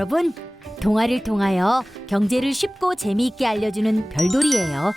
여러분. 동화를 통하여 경제를 쉽고 재미있게 알려주는 별돌이에요.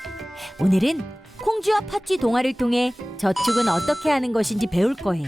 오늘은 콩쥐와 팥쥐 동화를 통해 저축은 어떻게 하는 것인지 배울 거예요.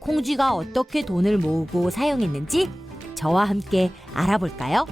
콩쥐가 어떻게 돈을 모으고 사용했는지 저와 함께 알아볼까요?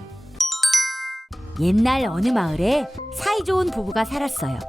옛날 어느 마을에 사이좋은 부부가 살았어요.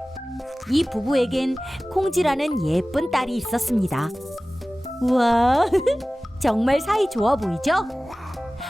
이 부부에겐 콩쥐라는 예쁜 딸이 있었습니다. 우와, 정말 사이 좋아 보이죠?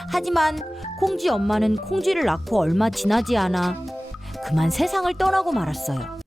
하지만 콩쥐 엄마는 콩쥐를 낳고 얼마 지나지 않아 그만 세상을 떠나고 말았어요.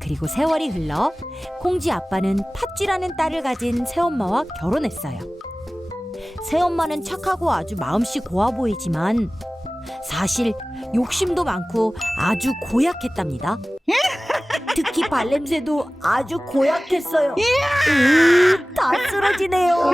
그리고 세월이 흘러 콩쥐 아빠는 팥쥐라는 딸을 가진 새엄마와 결혼했어요. 새엄마는 착하고 아주 마음씨 고와 보이지만 사실 욕심도 많고 아주 고약했답니다. 특히 발냄새도 아주 고약했어요. 으, 다 쓰러지네요.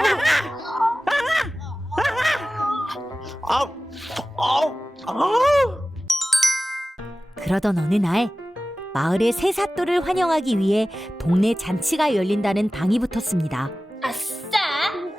아우, 아우, 아우. 그러던 어느 날 마을의 새 사또를 환영하기 위해 동네 잔치가 열린다는 방이 붙었습니다.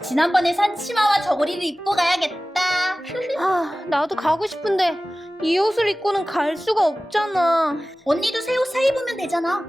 지난번에 산 치마와 저고리를 입고 가야겠다. 아, 나도 가고 싶은데 이 옷을 입고는 갈 수가 없잖아. 언니도 새 옷 사 입으면 되잖아.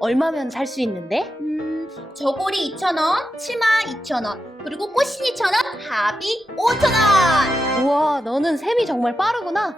얼마면 살 수 있는데? 음, 저고리 2,000원, 치마 2,000원, 그리고 꽃신 2,000원, 합이 5,000원! 우와, 너는 셈이 정말 빠르구나.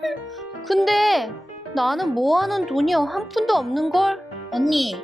근데 나는 모아놓은 돈이 한 푼도 없는 걸. 언니,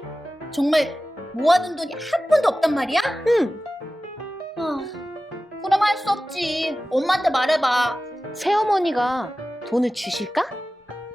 정말 모아둔 돈이 한 푼도 없단 말이야? 응. 아, 그럼 할 수 없지. 엄마한테 말해봐. 새어머니가 돈을 주실까?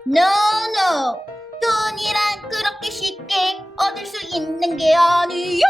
No, no. 돈이란 그렇게 쉽게 얻을 수 있는 게 아니야.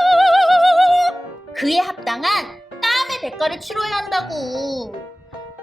그에 합당한 땀의 대가를 치러야 한다고.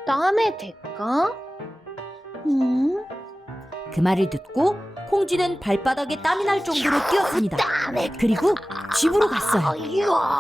땀의 대가? 음, 그 말을 듣고 콩쥐는 발바닥에 땀이 날 정도로 뛰었습니다. 그리고 집으로 갔어요.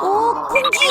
오, 콩쥐!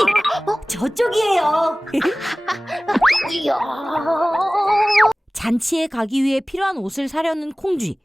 어, 저쪽이에요. 잔치에 가기 위해 필요한 옷을 사려는 콩쥐.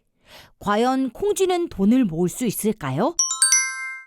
과연 콩쥐는 돈을 모을 수 있을까요?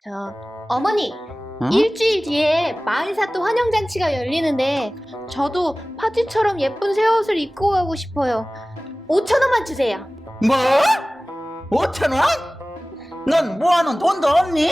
저 어머니 어? 일주일 뒤에 마을 사또 환영잔치가 열리는데 저도 파티처럼 예쁜 새 옷을 입고 가고 싶어요. 5천 원만 주세요. 뭐? 5천 원? 넌 모아놓은 돈도 없니?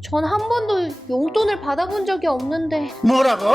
전 한 번도 용돈을 받아본 적이 없는데 뭐라고?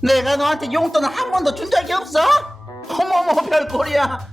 내가 너한테 용돈을 한 번도 준 적이 없어? 어머머 별꼴이야.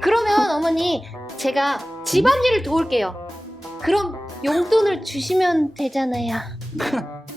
그러면 어머니 제가 집안일을 도울게요. 그럼 용돈을 주시면 되잖아요.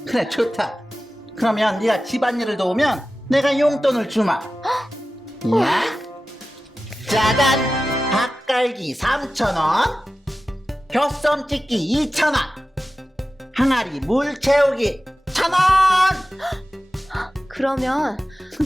그래 좋다. 그러면 네가 집안일을 도우면 내가 용돈을 주마. 야, 짜잔, 닭갈기 3천 원, 벼썸 찍기 2천 원, 항아리 물 채우기 천 원. 그러면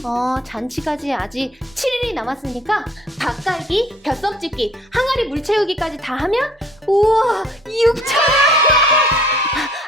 어, 잔치까지 아직 7일이 남았으니까 닭갈기, 벼썸찍기, 항아리 물 채우기까지 다 하면 우와 6천 원!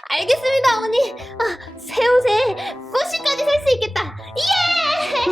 알겠습니다 어머니 아, 새 옷에 꽃이까지 살 수 있겠다 예!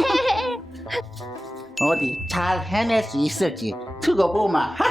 어디 잘 해낼 수 있을지 두고 보마.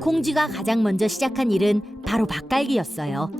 콩쥐가 가장 먼저 시작한 일은 바로 밭갈기였어요.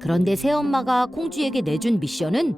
그런데 새엄마가 콩쥐에게 내준 미션은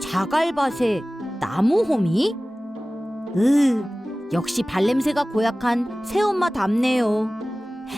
자갈밭에 나무 호미? 으, 역시 발냄새가 고약한 새엄마 답네요.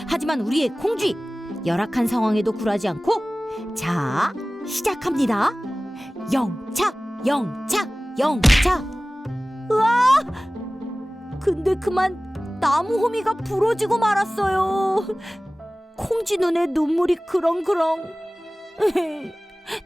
하지만 우리의 콩쥐 열악한 상황에도 굴하지 않고 자 시작합니다. 영차, 영차, 영차. 으아! 근데 그만 나무 호미가 부러지고 말았어요. 콩쥐 눈에 눈물이 그렁그렁.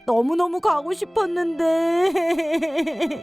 너무너무 가고 싶었는데.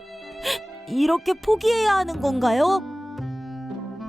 이렇게 포기해야 하는 건가요?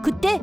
그때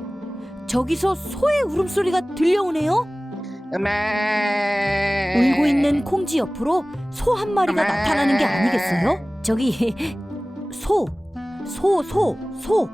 저기서 소의 울음소리가 들려오네요. 울고 있는 콩쥐 옆으로 소 한 마리가 나타나는 게 아니겠어요? 저기 소, 소, 소, 소,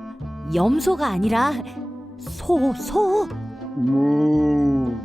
염소가 아니라 소, 소. 무.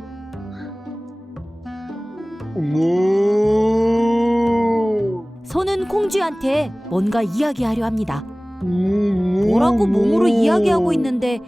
무. 소는 콩쥐한테 뭔가 이야기하려 합니다. 무. 뭐라고 몸으로 이야기하고 있는데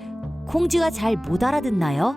콩쥐가 잘 못 알아듣나요?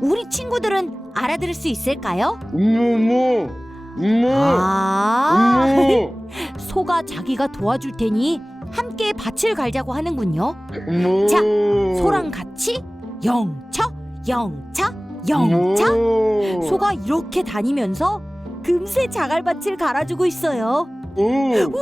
우리 친구들은 알아들을 수 있을까요? 무 무. 무. 아, 무. 소가 자기가 도와줄 테니 함께 밭을 갈자고 하는군요. 무. 자, 소랑 같이 영차, 영차, 영차. 무. 소가 이렇게 다니면서 금세 자갈밭을 갈아주고 있어요. 무.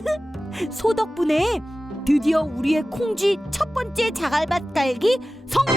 소 덕분에 드디어 우리의 콩쥐 첫 번째 자갈밭 갈기 성공!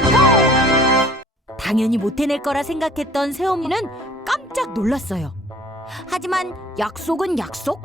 당연히 못 해낼 거라 생각했던 새어머니는 깜짝 놀랐어요. 하지만 약속은 약속.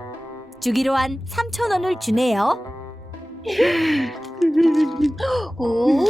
주기로 한 3천 원을 주네요. 오,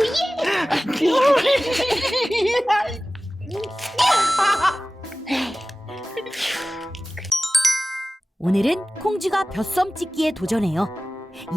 오늘은 콩쥐가 벼썸 찍기에 도전해요.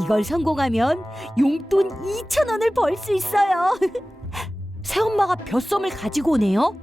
이걸 성공하면 용돈 2천 원을 벌 수 있어요. 새엄마가 벼썸을 가지고 오네요.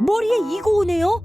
머리에 이고 오네요.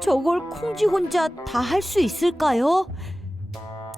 저걸 콩쥐 혼자 다 할 수 있을까요?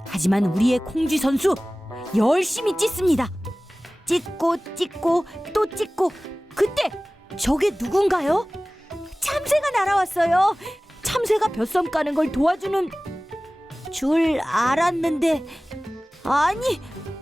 하지만 우리의 콩쥐 선수 열심히 찢습니다. 찢고 찢고 또 찢고 그때 저게 누군가요? 참새가 날아왔어요. 참새가 벼썸 까는 걸 도와주는 줄 알았는데 아니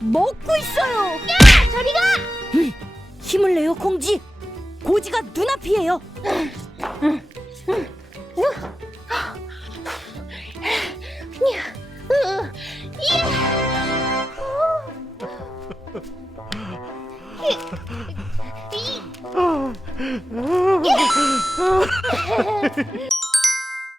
먹고 있어요. 야 저리 가! 힘을 내요 콩쥐. 고지가 눈앞이에요.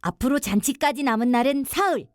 앞으로 잔치까지 남은 날은 사흘.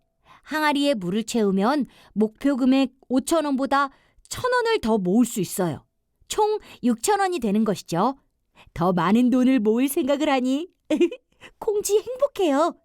항아리에 물을 채우면 목표 금액 5천 원보다 천 원을 더 모을 수 있어요. 총 6천 원이 되는 것이죠. 더 많은 돈을 모을 생각을 하니 콩쥐 행복해요.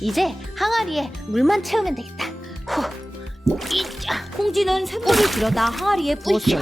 이제 항아리에 물만 채우면 되겠다. 후, 이자, 콩쥐는 샘물을 들여다 항아리에 부었어요.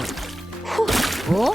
어?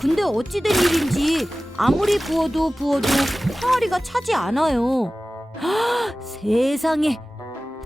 근데 어찌 된 일인지 아무리 부어도 부어도 항아리가 차지 않아요. 헉, 세상에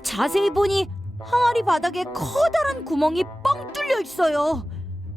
자세히 보니 항아리 바닥에 커다란 구멍이 뻥 뚫려 있어요.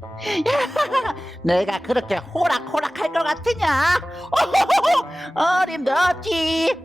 내가 그렇게 호락호락 할 것 같으냐? 어림도 없지.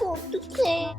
어떡해.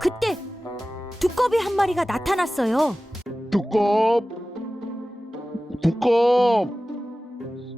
그때 두꺼비 한 마리가 나타났어요. 두껍. 두껍.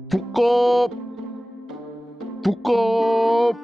두껍. 두껍.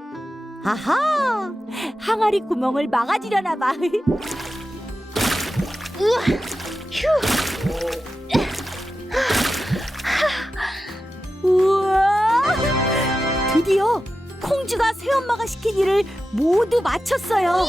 아하! 항아리 구멍을 막아주려나 봐. 우와! 드디어 콩쥐가 새엄마가 시킨 일을 모두 마쳤어요.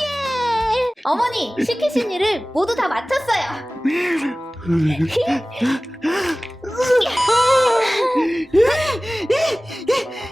어머니, 시키신 일을 모두 다 마쳤어요.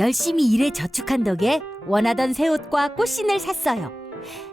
열심히 일에 저축한 덕에 원하던 새 옷과 꽃신을 샀어요.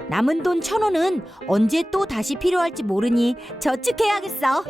남은 돈 천 원은 언제 또 다시 필요할지 모르니 저축해야겠어. 와,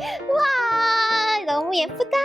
너무 예쁘다.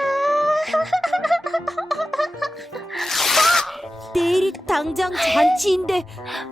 내일이 당장 잔치인데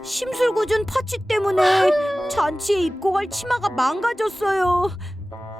심술궂은 파츠 때문에 잔치에 입고 갈 치마가 망가졌어요.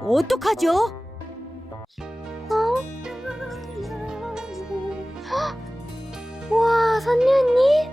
어떡하죠? 선녀님?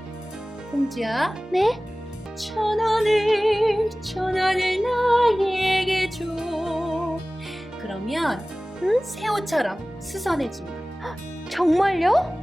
공주야, 네? 천 원을, 천 원을 나에게 줘. 그러면 응? 새 옷처럼 수선해준다. 정말요?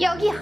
여기요.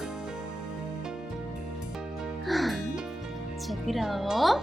자, 그럼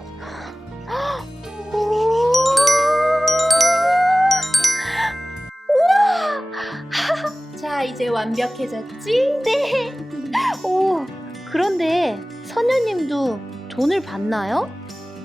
자, 이제 완벽해졌지? 네. 오, 그런데 선녀님도 돈을 받나요?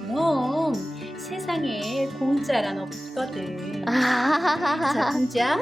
그럼 세상에 공짜란 없거든. 자, 아, 공주야,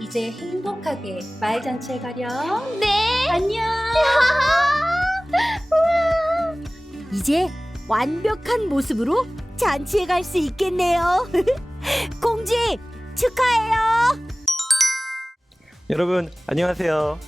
이제 행복하게 말잔치에 가렴. 네. 안녕. 이제 완벽한 모습으로 잔치에 갈 수 있겠네요. 공지 축하해요. 여러분 안녕하세요.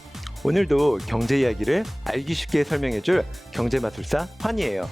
오늘도 경제 이야기를 알기 쉽게 설명해줄 경제 마술사 환이에요.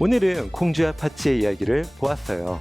오늘은 콩쥐와 파치의 이야기를 보았어요.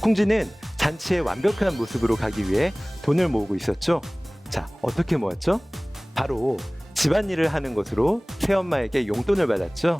콩쥐는 잔치의 완벽한 모습으로 가기 위해 돈을 모으고 있었죠. 자, 어떻게 모았죠? 바로 집안일을 하는 것으로 새엄마에게 용돈을 받았죠.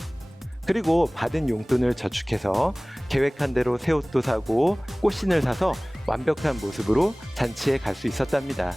그리고 받은 용돈을 저축해서 계획한 대로 새 옷도 사고 꽃신을 사서 완벽한 모습으로 잔치에 갈 수 있었답니다.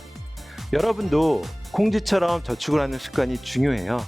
여러분도 콩쥐처럼 저축을 하는 습관이 중요해요.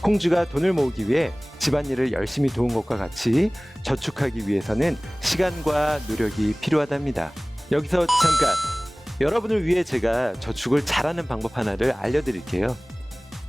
콩쥐가 돈을 모으기 위해 집안일을 열심히 도운 것과 같이 저축하기 위해서는 시간과 노력이 필요하답니다. 여기서 잠깐! 여러분을 위해 제가 저축을 잘하는 방법 하나를 알려드릴게요.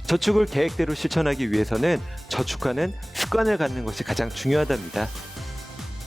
저축을 계획대로 실천하기 위해서는 저축하는 습관을 갖는 것이 가장 중요하답니다.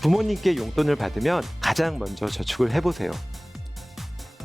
부모님께 용돈을 받으면 가장 먼저 저축을 해보세요.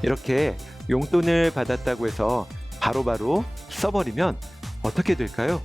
이렇게 용돈을 받았다고 해서 바로 바로 써버리면 어떻게 될까요?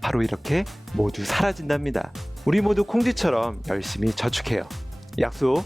바로 이렇게 모두 사라진답니다. 우리 모두 콩쥐처럼 열심히 저축해요. 약속.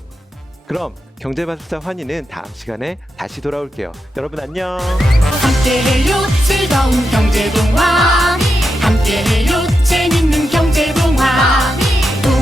그럼 경제마술사 환희는 다음 시간에 다시 돌아올게요. 여러분 안녕. 함께해요 즐거운 경제동화 함께해요 재밌는 경제동화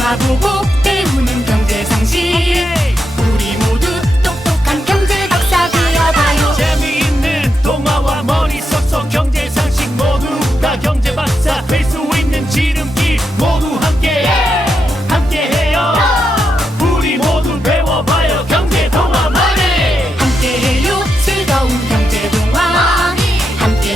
영화 보고 배우는 경제 상식. 우리 모두 똑똑한 경제 박사 되어봐요. 재미